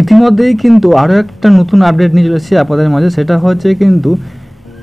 ইতিমধ্যেই কিন্তু আরও একটা নতুন আপডেট নিয়ে চলেছে আপনাদের মাঝে। সেটা হচ্ছে কিন্তু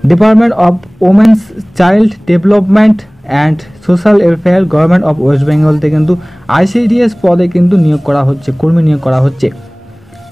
department of women's child development and social welfare government of West বেঙ্গলতে কিন্তু আইসিডিএস পদে কিন্তু নিয়োগ করা হচ্ছে, কর্মী নিয়োগ করা হচ্ছে।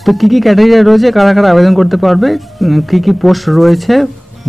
তো কী কী ক্যাটাগরি রয়েছে, কারা কারা আবেদন করতে পারবে কী কী পোস্ট রয়েছে,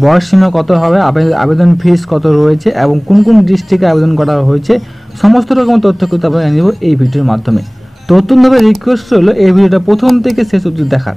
বয়স সীমা কত হবে, আবেদন ফিস কত রয়েছে, এবং কোন কোন ডিস্ট্রিক্টে আবেদন করা হয়েছে, সমস্ত রকম তথ্য কিন্তু আমরা জানিয়ে এই ভিডিওর মাধ্যমে। তো অত্যন্তভাবে রিকোয়েস্ট হলো এই ভিডিওটা প্রথম থেকে শেষ অবধি দেখার।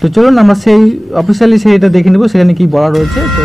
তো চলুন, আমরা সেই অফিসিয়ালি সেইটা দেখে নেব, সেখানে কি বলা রয়েছে, তো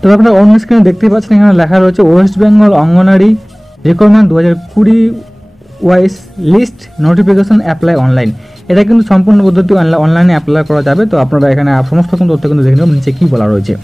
তবে আপনারা অন্য স্ক্রিনে দেখতে পাচ্ছেন, এখানে লেখা রয়েছে ওয়েস্ট বেঙ্গল অঙ্গনারী রিকোয়ারমেন্ট দু হাজার কুড়ি wise list notification apply online এটা কিন্তু সম্পূর্ণ পদ্ধতি অনলাইনে অ্যাপ্লাই করা যাবে, তো আপনারা এখানে সমস্ত রকম তথ্য কিন্তু দেখে নেবেন, নিচে কী বলা রয়েছে।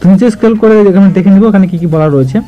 তো নিচে স্কেল করে এখানে দেখে নিব, এখানে কী কী বলা রয়েছে।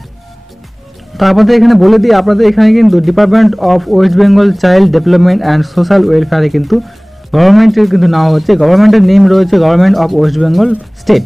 তো আপনাদের এখানে বলে দিই, আপনাদের এখানে কিন্তু department of West Bengal child development and social ওয়েলফেয়ারে কিন্তু গভর্নমেন্টের কিন্তু নাম হচ্ছে গভর্নমেন্টের নেম রয়েছে government of West Bengal state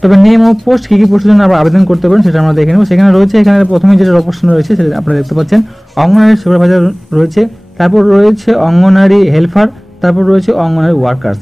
তবে নেম অফ পোস্ট কী কী পোস্টের জন্য আপনারা আবেদন করতে পারেন সেটা আমরা দেখে নেব। সেখানে রয়েছে, এখানে প্রথমে যেটা অপশন রয়েছে, সেটা আপনারা দেখতে পাচ্ছেন। অঙ্গনারী সুপারভাইজার রয়েছে, তারপর রয়েছে অঙ্গনারী হেল্পার তারপর রয়েছে অঙ্গনারী ওয়ার্কার্স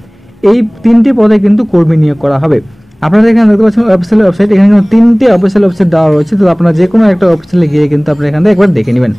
এই তিনটি পদে কিন্তু কর্মী নিয়োগ করা হবে। আপনারা এখানে দেখতে পাচ্ছেন অফিসিয়াল ওয়েবসাইট এখানে কিন্তু তিনটে অফিসিয়াল ওয়েবসাইট দেওয়া রয়েছে। তো আপনারা যে কোনো একটা অফিসিয়ালে গিয়ে কিন্তু আপনারা এখান থেকে একবার দেখে নেবেন।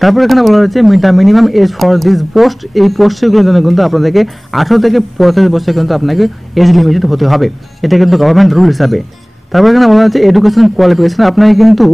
তারপর এখানে বলা হয়েছে the minimum age for this post এই পোস্টগুলোর জন্য কিন্তু আপনাদেরকে আঠারো থেকে পঁয়তাল্লিশ বছর কিন্তু আপনাকে এজ লিমিটেড হতে হবে। এটা কিন্তু গভর্নমেন্ট রুল হিসাবে। তারপর এখানে বলা হচ্ছে এডুকেশন কোয়ালিফিকেশন আপনাকে কিন্তু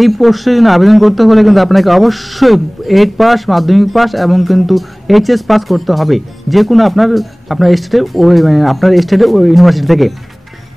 এই পোস্টের জন্য আবেদন করতে হলে কিন্তু আপনাকে অবশ্যই এইট পাস মাধ্যমিক পাস এবং কিন্তু এইচএস পাস করতে হবে। যে কোনো আপনার আপনার স্টেটের ওই মানে আপনার স্টেটের ইউনিভার্সিটি থেকে।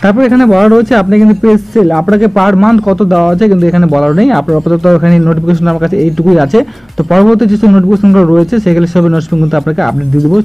তারপর এখানে বলা রয়েছে, আপনি কিন্তু পেজ সেল আপনাকে পার মান্থ কত দেওয়া আছে কিন্তু এখানে বলা নেই। আপনার আপাতত এখানে নোটিফিকেশন আমার কাছে এইটুকুই আছে। তো পরবর্তী যেসব নোটিফিকেশনগুলো রয়েছে, সেগুলো সব নোটিফিকেশন কিন্তু আপনাকে আপডেট দিয়ে দেবো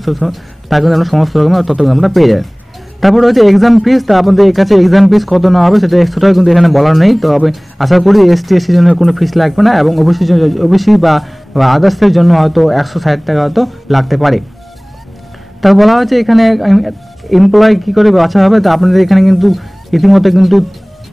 তা কিন্তু আমরা সমস্ত রকমের তথ্য আমরা পেয়ে যাই। তারপর রয়েছে এক্সাম ফিস তা আপনাদের কাছে এক্সাম ফিস কত না হবে সেটা একশো টাকা কিন্তু এখানে বলা নেই। তো আমি আশা করি এস টি এসির জন্য কোনো ফিস লাগবে না এবং ওবিসির জন্য ওবিসি বা আদার্সের জন্য হয়তো একশো ষাট টাকা হয়তো লাগতে পারে। তা বলা হয়েছে এখানে এমপ্লয় কী করে বাছা হবে? তো আপনাদের এখানে কিন্তু ইতিমধ্যে কিন্তু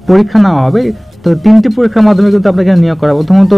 পরীক্ষা নেওয়া হবে। তো তিনটি পরীক্ষার মাধ্যমে কিন্তু আপনাকে নিয়োগ করা প্রথমত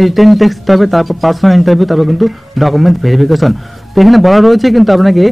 রিটেন টেক্সট দিতে হবে, তারপর পার্সোনাল ইন্টারভিউ তারপর কিন্তু ডকুমেন্ট ভেরিফিকেশন তো এখানে বলা রয়েছে কিন্তু আপনাকে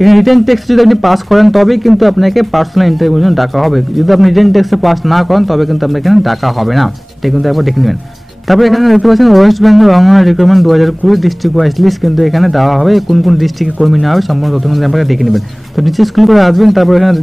এখানে রিটেন টেক্সট যদি আপনি পাস করেন, তবেই কিন্তু আপনাকে পার্সোনাল ইন্টারভিউর জন্য ডাকা হবে। যদি আপনি রিটেন টেক্সটে পাস না করেন, তবে কিন্তু আপনাকে এখানে ডাকা হবে না। এটা কিন্তু একবার দেখে নেবেন। তারপরে এখানে দেখতে পাচ্ছেন ওয়েস্ট বেঙ্গল অঙ্গনওয়াড়ি রিক্রুটমেন্ট দু হাজার কুড়ি ডিস্ট্রিক্ট ওয়াইজ লিস্ট কিন্তু এখানে দেওয়া হবে। কোন কোন ডিস্ট্রিক্টে কর্মী নেওয়া হবে সম্পূর্ণ তথ্য কিন্তু আপনাকে দেখে নেবেন। তো নিচে স্ক্রিন করে আসবেন, তারপর এখানে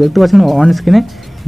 দেখতে পাচ্ছেন অন স্ক্রিনে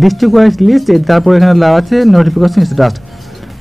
ডিস্ট্রিক্ট ওয়াইজ লিস্ট তারপর এখানে লেখা আছে নোটিফিকেশন স্ট্যাটাস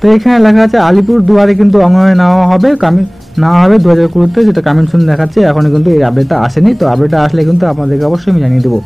তো এখানে লেখা আছে আলিপুর দুয়ারে কিন্তু অঙ্গনওয়াড়ি নেওয়া হবে, কামি, নেওয়া হবে দু হাজার কুড়িতে। যেটা কামিনশন দেখাচ্ছে এখনও কিন্তু এই আপডেটটা আসেনি। তো আপডেটটা আসলে কিন্তু আপনাদেরকে অবশ্যই আমি জানিয়ে দেবো।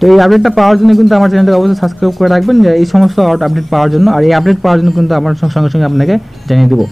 তো এই আপডেটটা পাওয়ার জন্য কিন্তু আমার চ্যানেলটা অবশ্যই সাবস্ক্রাইব করে রাখবেন যে এই সমস্ত আপডেট পাওয়ার জন্য। আর এই আপডেট পাওয়ার জন্য কিন্তু আমার সঙ্গে সঙ্গে আপনাকে জানিয়ে দেবো।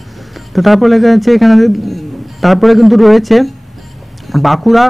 তো তারপরে লেখা আছে এখানে তারপরে কিন্তু রয়েছে বাঁকুড়া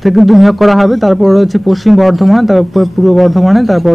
থেকে কিন্তু নিয়োগ করা হবে। তারপর রয়েছে পশ্চিম বর্ধমান, তারপর পূর্ব বর্ধমানে, তারপর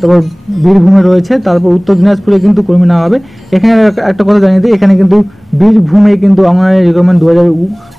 তারপর বীরভূমে রয়েছে। তারপর উত্তর দিনাজপুরে কিন্তু কর্মী নেওয়া হবে। এখানে একটা কথা জানিয়ে দিই, এখানে কিন্তু বীরভূমে কিন্তু অঙ্গনওয়াড়ি রিকমেন্ড দু হাজার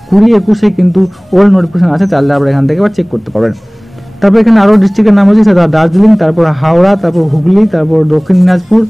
কুড়ি একুশে কিন্তু ওল্ড নোটিফিকেশন আছে। চাইলে আপনারা এখান থেকে আবার চেক করতে পারবেন। তারপর এখানে আরও ডিস্ট্রিক্টের নাম হচ্ছে সেটা দার্জিলিং, তারপর হাওড়া, তারপর হুগলি, তারপর দক্ষিণ দিনাজপুর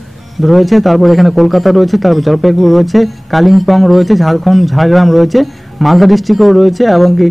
রয়েছে, তারপর এখানে কলকাতা রয়েছে, তারপর জলপাইগুড়ি রয়েছে, কালিম্পং রয়েছে, ঝাড়খণ্ড, ঝাড়গ্রাম রয়েছে, মালদা ডিস্ট্রিক্টও রয়েছে, এবং কি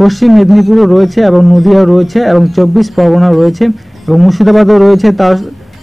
পশ্চিম মেদিনীপুরও রয়েছে, এবং নদিয়াও রয়েছে, এবং চব্বিশ পরগনা রয়েছে, এবং মুর্শিদাবাদও রয়েছে, তার,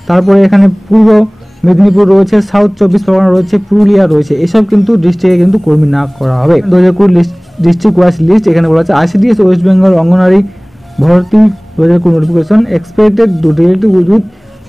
তারপরে এখানে পূর্ব মেদিনীপুর রয়েছে সাউথ চব্বিশ পরগনা রয়েছে, পুরুলিয়া রয়েছে, এসব কিন্তু ডিস্ট্রিক্টে কিন্তু কর্মী না করা হবে। দু হাজার কুড়ি ডিস্ট্রিক্ট ওয়াইজ লিস্ট এখানে বলা আছে আইসিডিএস ওয়েস্ট বেঙ্গল অঙ্গনারী ভর্তি দু হাজার কুড়ি notification expected to relative with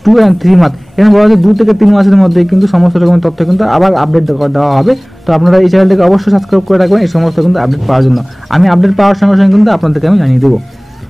two and three month এখানে বলা হচ্ছে দু থেকে তিন মাসের মধ্যে কিন্তু সমস্ত রকমের তথ্য কিন্তু আবার আপডেট দেওয়া হবে। তো আপনারা এই চ্যানেলটাকে অবশ্যই সাবস্ক্রাইব করে রাখবেন, এই সমস্ত কিন্তু আপডেট পাওয়ার জন্য। আমি আপডেট পাওয়ার সঙ্গে সঙ্গে কিন্তু আপনাদেরকে আমি জানিয়ে দেবো।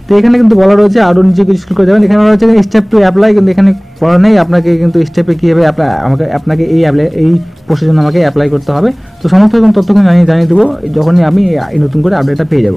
তো এখানে কিন্তু বলা রয়েছে আরও নিচে কিছু করে যাবেন। এখানে বলা হচ্ছে স্টেপ টু অ্যাপ্লাই কিন্তু এখানে বলা নেই আপনাকে কিন্তু স্টেপে কীভাবে আমাকে, আপনাকে এই অ্যাপ্লাই এই পোস্টের জন্য আমাকে অ্যাপ্লাই করতে হবে। তো সমস্ত রকম তথ্য কিন্তু জানিয়ে জানিয়ে দেবো, যখনই আমি নতুন করে আপডেটটা পেয়ে যাব।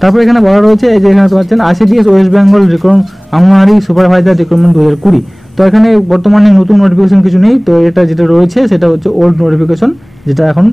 তারপর এখানে বলা রয়েছে যে এখানে পাচ্ছেন, ICDS, West Bengal recruit anganwadi supervisor recruitment দু হাজার কুড়ি। তো এখানে বর্তমানে নতুন নোটিফিকেশন কিছু নেই, তো এটা যেটা রয়েছে সেটা হচ্ছে ওল্ড নোটিফিকেশন যেটা এখন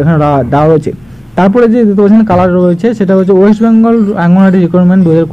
এখানে দেওয়া রয়েছে। তারপরে যে দেখতে পাচ্ছেন কালার রয়েছে, সেটা হচ্ছে ওয়েস্ট বেঙ্গল অঙ্গনওয়াড়ি রিক্রুটমেন্ট দু হাজার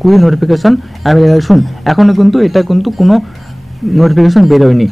কুড়ি নোটিফিকেশন অ্যাভেলেবেল শুন এখনও কিন্তু এটা কিন্তু কোনো নোটিফিকেশন বেরোয়নি।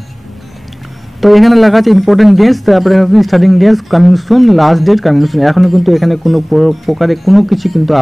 তো এখানে লেখা আছে ইম্পর্টেন্ট ডেটস তারপরে starting dates coming soon last date coming soon এখনও কিন্তু এখানে কোনো প্রকারে কোনো কিছু কিন্তু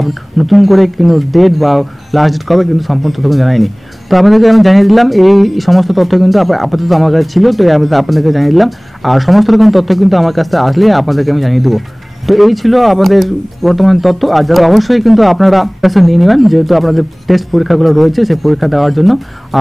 নতুন করে কোনো ডেট বা লাস্ট ডেট কবে কিন্তু সম্পূর্ণ তথ্য জানায়নি। তো আপনাদেরকে আমি জানিয়ে দিলাম, এই সমস্ত তথ্য কিন্তু আপাতত আমার কাছে ছিল, তো আমি আপনাদেরকে জানিয়ে দিলাম। আর সমস্ত রকম তথ্য কিন্তু আমার কাছে আসলে আপনাদেরকে আমি জানিয়ে দেবো। তো এই ছিল আমাদের বর্তমান তথ্য। আর যারা অবশ্যই কিন্তু আপনারা কাছে নিয়ে নেবেন, যেহেতু আপনাদের টেস্ট পরীক্ষাগুলো রয়েছে সেই পরীক্ষা দেওয়ার জন্য।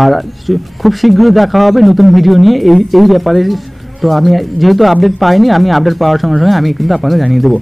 আর খুব শীঘ্রই দেখা হবে নতুন ভিডিও নিয়ে। এই এই ব্যাপারে তো আমি যেহেতু আপডেট পাইনি, আমি আপডেট পাওয়ার সঙ্গে সঙ্গে আমি কিন্তু আপনাদের জানিয়ে দেবো।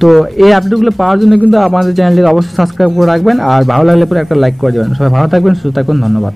তো এই আপডেটগুলো পাওয়ার জন্য কিন্তু আমাদের চ্যানেলটিকে অবশ্যই সাবস্ক্রাইব করে রাখবেন। আর ভালো লাগলে পরে একটা লাইক করে দেবেন। সবাই ভালো থাকবেন, সুস্থ থাকবেন ধন্যবাদ।